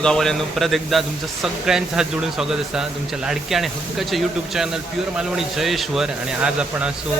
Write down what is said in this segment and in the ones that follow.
बऱ्या परत एकदा तुमचं सगळ्यांचं हात जोडून स्वागत असा. तुमच्या लाडक्या आणि हक्काच्या YouTube channel pure Malvani Jayeshwar. आणि आज आपण असो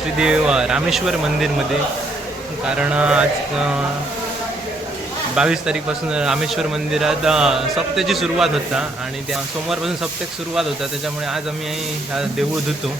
श्रीदेव रामेश्वर मंदिरमध्ये. कारण आज बावीस तारीखपासून रामेश्वर मंदिरात सप्त्याची सुरुवात होता. आणि त्या सोमवारपासून सप्त्याक सुरुवात होता. त्याच्यामुळे आज आम्ही ह्या देऊळ धुतो.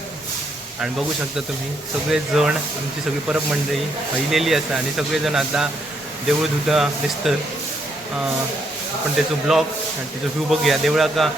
आणि बघू शकता तुम्ही सगळेजण आमची सगळी परब मंडळी पहिलेली असा. आणि सगळेजण आता देऊळ धुता दिसतं आपण त्याचं ब्लॉक आणि त्याचं व्ह्यू बघूया. देवळाका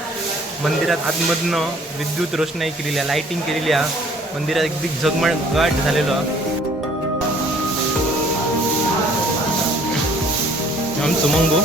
मंदिरात आतमधनं विद्युत रोषणाई केलेली आहे लाईटिंग केलेली आहे. मंदिरात अगदी झगमगाट झालेलो आहे. आमचं मंगो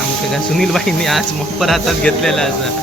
आमचं काय सुनील बाईंनी आज मप्पर हातात घेतलेला असं.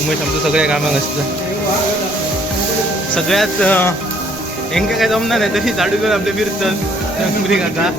उमेश आमचं सगळ्या कामाक असतं. सगळ्यात हेंका काय जमणार नाही तरी झाडू घेऊन आपले फिरतात डोंगरी काका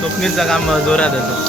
स्वप्नीलचं काम जोरात आहे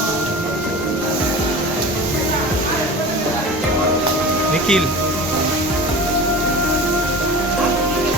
निखिल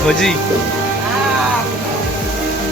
भजी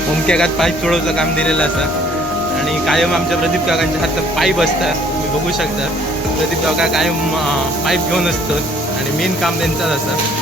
ओमक्या पाईप चोळवचं काम दिलेलं असा आणि कायम आमच्या प्रदीप काकांच्या हातात पाईप असतात तुम्ही बघू शकता प्रदीप काका कायम पाईप घेऊन असतात आणि मेन काम त्यांचाच असतं.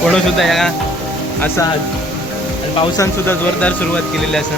कोण सुद्धा या असा आणि पावसान सुद्धा जोरदार सुरुवात केलेली असा.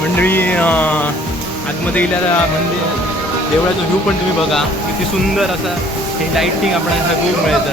मंडळी आतमध्ये गेल्या मंदिर देवळाचा व्ह्यू पण तुम्ही बघा. किती सुंदर असा हे लाईटिंग आपल्याला व्ह्यू मिळत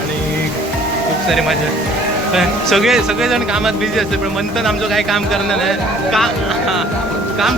आणि खूप सारे माझे पण सगळे सगळेजण कामात बिझी असते पण म्हणतात आमचं काही काम करणार नाही. का काम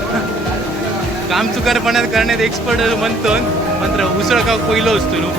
काम चुकारपणात करण्यात एक्सपर्ट म्हणतो मात्र उसळ का पहिलं असतो नो.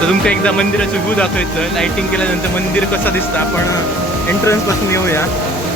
तर तुमका एकदा मंदिराचं व्ह्यू दाखवायचं. लाईटिंग केल्यानंतर मंदिर कसं दिसतं? आपण एंट्रन्सपासून येऊया.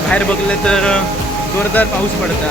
बाहेर बघलं तर जोरदार पाऊस पडता.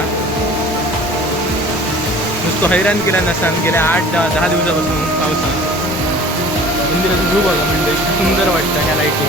नुसतं हैराण केला नसान गेल्या आठ दहा दहा दिवसापासून पावसानं. मंदिराचं व्ह्यू बघा म्हणजे सुंदर वाटतं ह्या लाईटी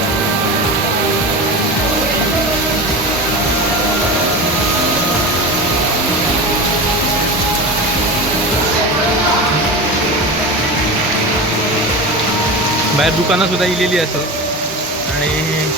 बाहेर दुकानं सुद्धा इलेली असत आणि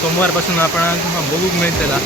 सोमवारपासून आपण बघूक मिळेल त्याला.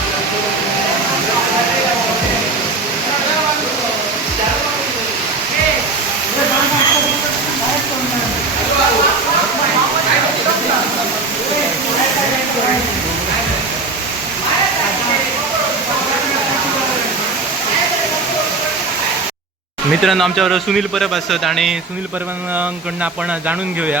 मित्रांनो आमच्यावर सुनील परब असत आणि सुनील परबांकडनं आपण जाणून घेऊया.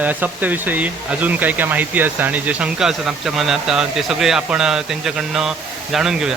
या सप्त्याविषयी अजून काही काय माहिती असतं आणि जे शंका असतात आमच्या मनात ते सगळे आपण त्यांच्याकडनं जाणून घेऊया.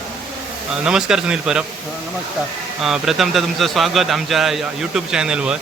नमस्कार सुनील परब. नमस्कार. प्रथमतः तुमचं स्वागत आमच्या यूट्यूब चॅनलवर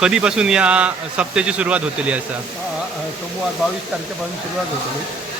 कधीपासून या सप्त्याची सुरुवात होतेली असा? सोमवार बावीस तारखेपासून सुरुवात होती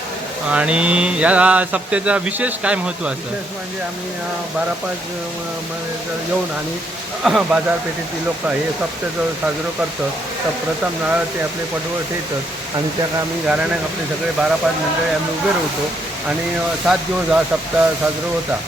आणि या सप्त्याचा विशेष काय महत्त्व असतं विशेष म्हणजे आम्ही अ, बारा पाच अ, म- म- येऊन आणि बाजारपेठेतील लोक हे सप्ताह जो साजरो करतो तर प्रथम नारळ ते आपले पडवळ ठेवतात आणि त्या आम्ही घराण्यात आपले सगळे बारा पाच मंडळी आम्ही उभे राहतो आणि अ, सात दिवस हा सप्ताह साजरा होता.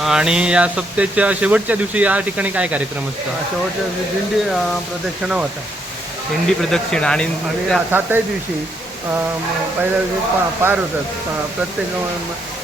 आणि या सप्त्याच्या शेवटच्या दिवशी या ठिकाणी काय कार्यक्रम असतो? शेवटच्या दिवशी दिंडी अ, प्रदक्षिणा होता. दिंडी प्रदक्षिण आणि सातही दिवशी पहिल्या पा पार होतात. प्रत्येक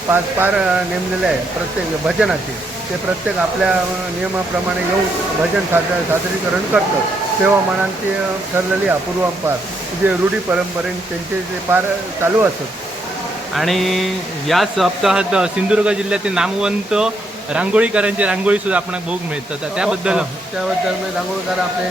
पाच पार नेमलेले आहे. प्रत्येक भजनाचे. ते प्रत्येक आपल्या नियमाप्रमाणे येऊन भजन सादर सादरीकरण करतात. तेव्हा मनांची ते ठरलेली अपूर्वांपार जे रूढी परंपरेने त्यांचे जे पार चालू असत. आणि या सप्ताहात सिंधुदुर्ग जिल्ह्यातील नामवंत रांगोळीकरांची रांगोळी सुद्धा आपणाला भोग मिळतं. तर त्याबद्दल हो, त्याबद्दल मी रांगोळकर आपले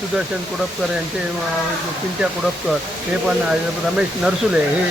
सुदर्शन कुडपकर यांचे पिंट्या कुडपकर हे पण. रमेश नरसुले हे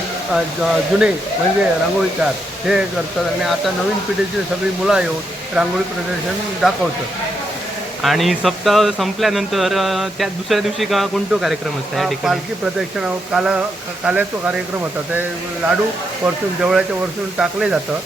जुने म्हणजे रांगोळीकार हे करतात. आणि आता नवीन पिढीची सगळी मुलं येऊन रांगोळी प्रदर्शन दाखवतात. आणि सप्ताह संपल्यानंतर त्या दुसऱ्या दिवशी का कोणतो कार्यक्रम असतो या ठिकाणी? पालखी प्रदक्षिणा काला काल्याचा कार्यक्रम होता. ते लाडू वरतून देवळाच्या वरतून टाकले जातं.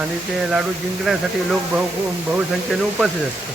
आणि ते लाडू जिंकण्यासाठी लोक बहु बहुसंख्येने उपस्थित असतात.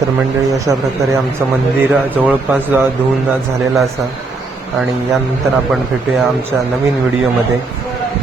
तर मंडळी अशा प्रकारे आमचं मंदिर जवळपास धुवून झालेलं असा. आणि यानंतर आपण भेटूया आमच्या नवीन व्हिडिओमध्ये.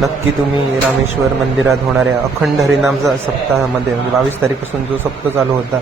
नक्की तुम्ही रामेश्वर मंदिरात होणाऱ्या अखंड हरिनामचा सप्ताहामध्ये म्हणजे बावीस तारीखपासून जो सप्ताह चालू होता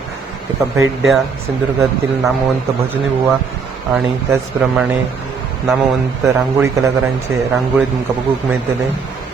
एका भेट द्या. सिंधुदुर्गातील नामवंत भजनी बुवा. आणि त्याचप्रमाणे नामवंत रांगोळी कलाकारांचे रांगोळी तुमका बघूक मेळटले.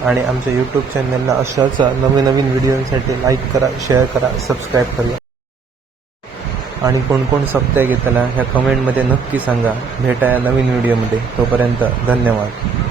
आणि आमच्या यूट्यूब चॅनलला अशाच नवीन नवीन व्हिडिओसाठी लाईक करा शेअर करा सबस्क्राईब करा. आणि कोण कोण सप्ताह घेतला ह्या कमेंटमध्ये नक्की सांगा. भेटा या नवीन व्हिडिओमध्ये तोपर्यंत धन्यवाद.